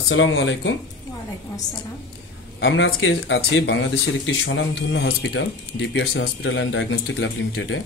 আসসালামু আলাইকুম। আসসালাম। আমরা আজকে আছি বাংলাদেশের একটি স্বনামধন্য hospital DPRC hospital and diagnostic lab লিমিটেডে।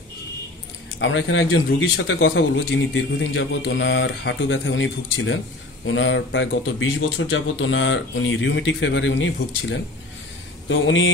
আমরা এখানে একজন রোগীর সাথে কথা বলব যিনি দীর্ঘদিন যাবৎ ওনার হাঁটু ব্যথায় উনি ভুগছিলেন। ওনার প্রায় গত বিশ বছর যাবৎ ওনার উনি রিউমেটিক ফেভারে উনি ভুগছিলেন। তো উনি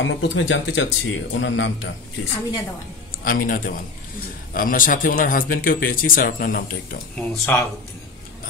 আমরা প্রথমে জানতে চাচ্ছি ওনার নামটা প্লিজ আমিনা দেওয়ান। আমিনা দেওয়ান। আমরা সাথে ওনার হাজবেন্ডকেও পেয়েছি। স্যার আপনার নামটা একটু। শাহাবুদ্দিন।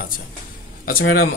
আচ্ছা। আচ্ছা ম্যাডাম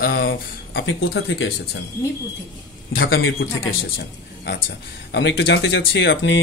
আপনি কোথা থেকে এসেছেন? মিরপুর থেকে। ঢাকা মিরপুর থেকে এসেছেন। আচ্ছা আমরা একটু জানতে চাচ্ছি আপনি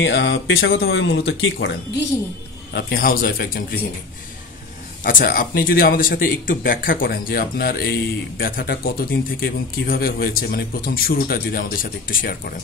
পেশাগতভাবে মূলত কি করেন? গৃহিণী। আপনি হাউস ওয়াইফ একজন গৃহিণী। আচ্ছা আপনি যদি আমাদের সাথে একটু ব্যাখ্যা করেন যে আপনার এই ব্যথাটা কতদিন থেকে এবং কীভাবে হয়েছে মানে প্রথম শুরুটা যদি আমাদের সাথে একটু শেয়ার করেন।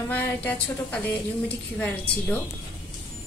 আমার এটা ছোটকালে রিউমেটিক ফিভার ছিল।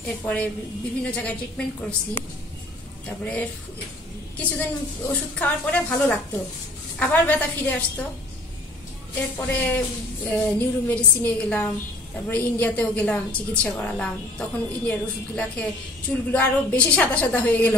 এরপরে বিভিন্ন জায়গায় ট্রিটমেন্ট করছি। তারপরে কিছুদিন ওষুধ খাওয়ার পরে ভালো লাগতো। আবার ব্যথা ফিরে আসতো। এরপরে নিউরো মেডিসিনে গেলাম তারপরে ইন্ডিয়াতেও গেলাম চিকিৎসা করালাম। তখন ইন্ডিয়ার ওষুধগুলা খেয়ে চুলগুলো আরও বেশি সাদা সাদা হয়ে গেল।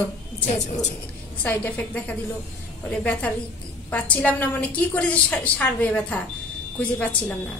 সাইড এফেক্ট দেখা দিল। পরে ব্যথার পাচ্ছিলাম না মানে কি করে যে সারবে ব্যথা? খুঁজে পাচ্ছিলাম না।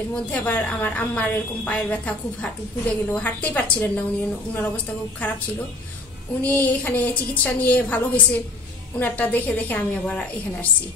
এর মধ্যে আবার আমার আম্মার এরকম পায়ের ব্যথা খুব হাঁটু ফুলে গেল। হাঁটতেই পারছিলেন না উনি। ওনার অবস্থা খুব খারাপ ছিল। উনি এখানে চিকিৎসা নিয়ে ভালো হয়েছে। উনারটা দেখে দেখে আমি আবার এখানে আসছি।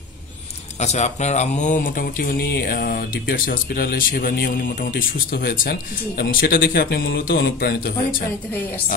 আচ্ছা আপনার আম্মু মোটামুটি উনি ডিপিআরসি হসপিটালে সেবা নিয়ে উনি মোটামুটি সুস্থ হয়েছেন এবং সেটা দেখে আপনি মূলত অনুপ্রাণিত হয়েছেন।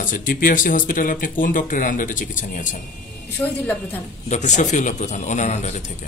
আচ্ছা ডিপিআরসি হসপিটালে আপনি কোন ডক্টরের আন্ডারে চিকিৎসা নিয়েছেন? শহীদুল্লাহ প্রধান। ডক্টর শফিউল্লাহ প্রধান ওনার আন্ডারে থেকে।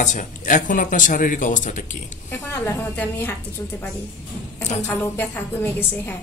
আচ্ছা এখন আপনার শারীরিক অবস্থাটা কি? এখন আল্লাহর মতে আমি হাঁটতে চলতে পারি। এখন আচ্ছা। ভালো ব্যথা কমে গেছে হ্যাঁ।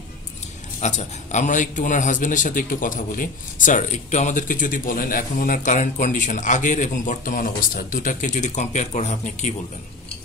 আচ্ছা আমরা একটু ওনার হাজবেন্ডের সাথে একটু কথা বলি। স্যার একটু আমাদেরকে যদি বলেন এখন ওনার কারেন্ট কন্ডিশন আগের এবং বর্তমান অবস্থা দুটাকে যদি কম্পেয়ার করা আপনি কি বলবেন?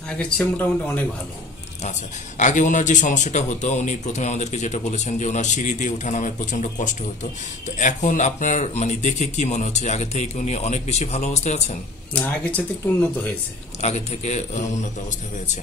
আগের চেয়ে মোটামুটি অনেক ভালো। আচ্ছা আগে ওনার যে সমস্যাটা হতো উনি প্রথমে আমাদেরকে যেটা বলেছেন যে ওনার সিঁড়ি দিয়ে ওঠা নামে প্রচণ্ড কষ্ট হতো। তো এখন আপনার মানে দেখে কি মনে হচ্ছে আগে থেকে কি উনি অনেক বেশি ভালো অবস্থায় আছেন? না আগের চেয়ে একটু উন্নত হয়েছে। আগে থেকে উন্নত অবস্থা হয়েছে।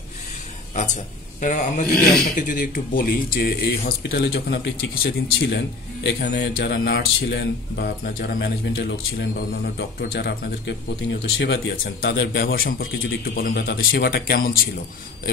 আচ্ছা ম্যাডাম আমরা যদি আপনাকে যদি একটু বলি যে এই হসপিটালে যখন আপনি চিকিৎসাধীন ছিলেন এখানে যারা নার্স ছিলেন বা আপনার যারা ম্যানেজমেন্টের লোক ছিলেন বা অন্যান্য ডক্টর যারা আপনাদেরকে প্রতিনিয়ত সেবা দিয়েছেন তাদের ব্যবহার সম্পর্কে যদি একটু বলেন বা তাদের সেবাটা কেমন ছিল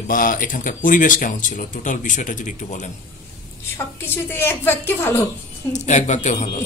বা এখানকার পরিবেশ কেমন ছিল টোটাল বিষয়টা যদি একটু বলেন। সবকিছুতে এক বাক্যে ভালো। এক বাক্যে ভালো।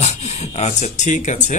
আচ্ছা ঠিক আছে।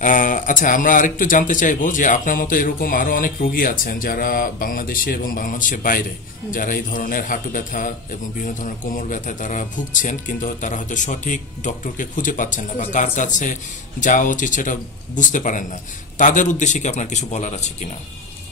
আচ্ছা আমরা আরেকটু জানতে চাইব যে আপনার মতো এরকম আরও অনেক রোগী আছেন যারা বাংলাদেশে এবং বাংলাদেশের বাইরে যারা এই ধরনের হাঁটু ব্যথা এবং বিভিন্ন ধরনের কোমর ব্যথা তারা ভুগছেন কিন্তু তারা হয়তো সঠিক ডক্টরকে খুঁজে পাচ্ছেন না বা কার কাছে যাওয়া উচিত সেটা বুঝতে পারেন না। তাদের উদ্দেশ্যে কি আপনার কিছু বলার আছে কিনা?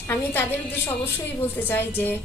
আমি তাদের উদ্দেশ্যে অবশ্যই বলতে চাই যে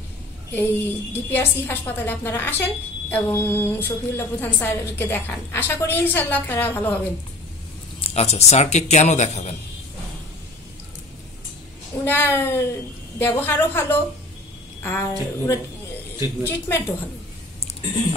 এই ডিপিআরসি হাসপাতালে আপনারা আসেন এবং শফিউল্লাহ প্রধান স্যারকে দেখান। আশা করি ইনশাল্লাহ আপনারা ভালো হবেন। আচ্ছা স্যারকে কেন দেখাবেন? উনার ব্যবহারও ভালো আর ট্রিটমেন্টও ভালো।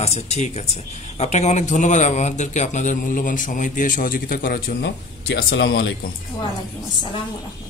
আচ্ছা ঠিক আছে। আপনাকে অনেক ধন্যবাদ আমাদেরকে আপনাদের মূল্যবান সময় দিয়ে সহযোগিতা করার জন্য। জি আসসালামু আলাইকুম। ওয়ালাইকুম আসসালাম রহমতুল্লাহ।